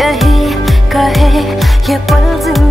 यही कहे ये पल ज़िंदगी